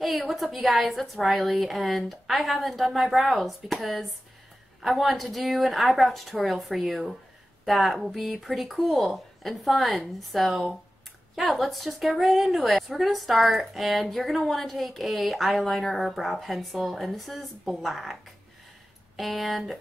Hey, what's up you guys? It's Riley and I haven't done my brows because I want to do an eyebrow tutorial for you that will be pretty cool and fun. So yeah, let's just get right into it. So we're going to start and you're going to want to take a eyeliner or a brow pencil and this is black. And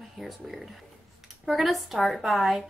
my hair's weird. We're going to start by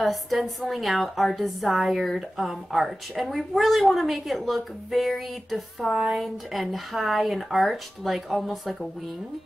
uh, stenciling out our desired um, arch. And we really want to make it look very defined and high and arched, like almost like a wing.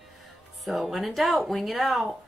So when in doubt, wing it out.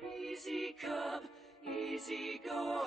Easy come, easy go.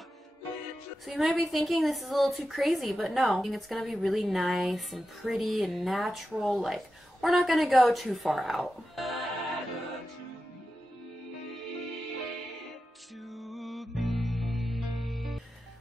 So you might be thinking this is a little too crazy, but no. I think it's going to be really nice and pretty and natural. Like, we're not going to go too far out.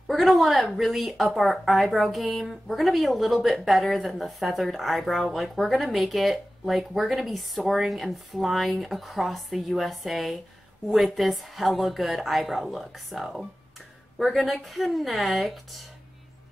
We're going to want to really up our eyebrow game. We're going to be a little bit better than the feathered eyebrow. Like, we're going to make it, like, we're going to be soaring and flying across the USA with this hella good eyebrow look. So, we're going to connect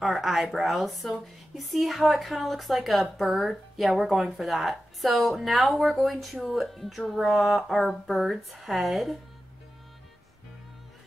our eyebrows. So, you see how it kind of looks like a bird? Yeah, we're going for that. So, now we're going to draw our bird's head.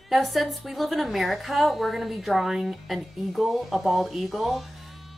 Now since we live in America, we're going to be drawing an eagle, a bald eagle,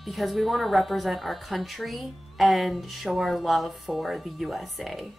because we want to represent our country and show our love for the USA.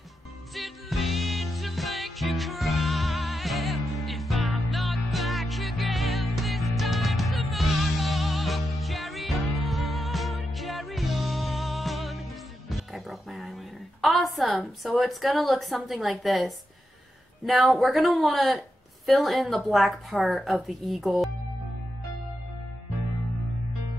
I broke my eyeliner. Awesome! So it's going to look something like this. Now we're going to want to fill in the black part of the eagle.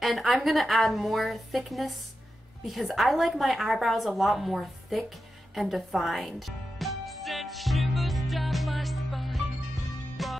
And I'm going to add more thickness because I like my eyebrows a lot more thick and defined.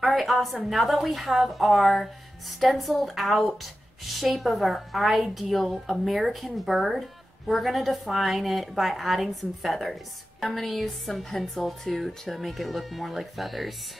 Alright, awesome. Now that we have our stenciled out shape of our ideal American bird, we're to define it by adding some feathers. I'm to use some pencil too to make it look more like feathers.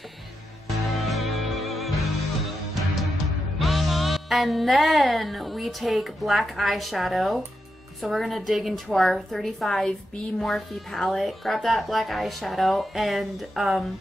And then we take black eyeshadow. So we're to dig into our 35B Morphe palette, grab that black eyeshadow, and um,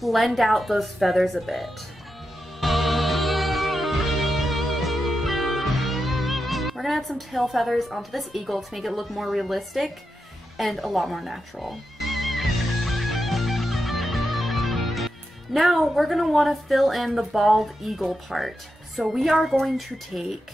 blend out those feathers a bit. To add some tail feathers onto this eagle to make it look more realistic and a lot more natural. Now we're want to fill in the bald eagle part. So we are going to take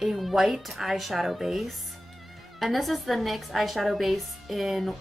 a white eyeshadow base and this is the NYX eyeshadow base in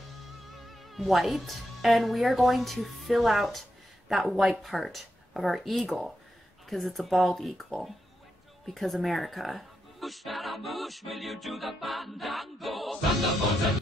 white and we are going to fill out that white part of our eagle because it's a bald eagle because America.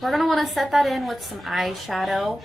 We're want to set that in with some eyeshadow.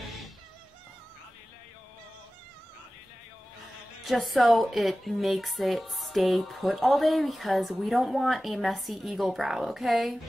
Just so it makes it stay put all day because we don't want a messy eagle brow, okay?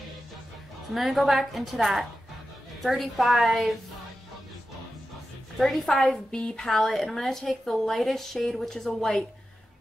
So I'm to go back into that 35 35B palette and I'm to take the lightest shade which is a white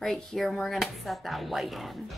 right here and we're to set that white in.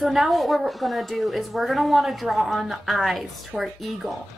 So now what we're to do is we're want to draw on the eyes to our eagle.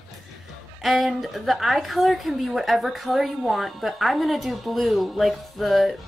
And the eye color can be whatever color you want, but I'm to do blue, like the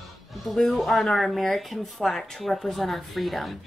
blue on our American flag to represent our freedom.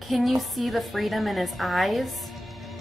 Can you see the freedom in his eyes?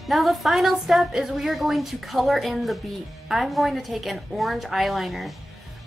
Now the final step is we are going to color in the beat. I'm going to take an orange eyeliner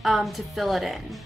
um, to fill it in.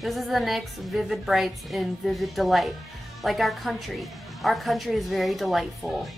This is the NYX Vivid Brights in Vivid Delight. Like our country. Our country is very delightful.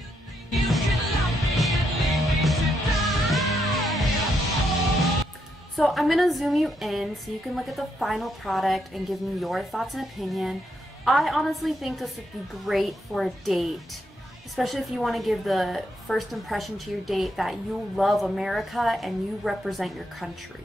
So I'm going to zoom you in so you can look at the final product and give me your thoughts and opinion. I honestly think this would be great for a date, especially if you want to give the first impression to your date that you love America and you represent your country.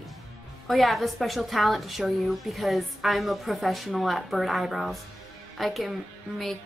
Oh yeah, I have a special talent to show you because I'm a professional at bird eyebrows. I can make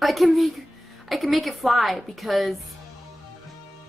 I can make I can make it fly because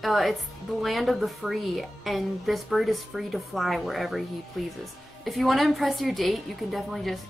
Uh, it's the land of the free, and this bird is free to fly wherever he pleases. If you want to impress your date, you can definitely just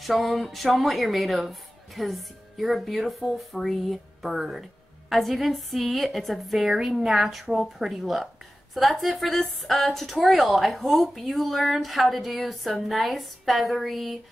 show him, show him what you're made of, because you're a beautiful, free bird. As you can see, it's a very natural, pretty look. So that's it for this uh, tutorial. I hope you learned how to do some nice, feathery,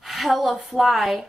hella fly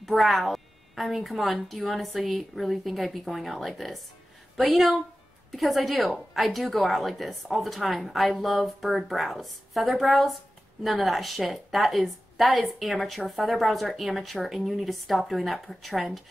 brow. I mean, come on, do you honestly really think I'd be going out like this? But you know, because I do. I do go out like this all the time. I love bird brows. Feather brows? None of that shit. That is that is amateur. Feather brows are amateur and you need to stop doing that trend.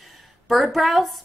Bird brows?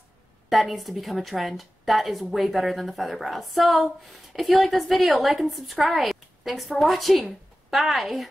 That needs to become a trend. That is way better than the feather brows. So, if you like this video, like and subscribe. Thanks for watching. Bye.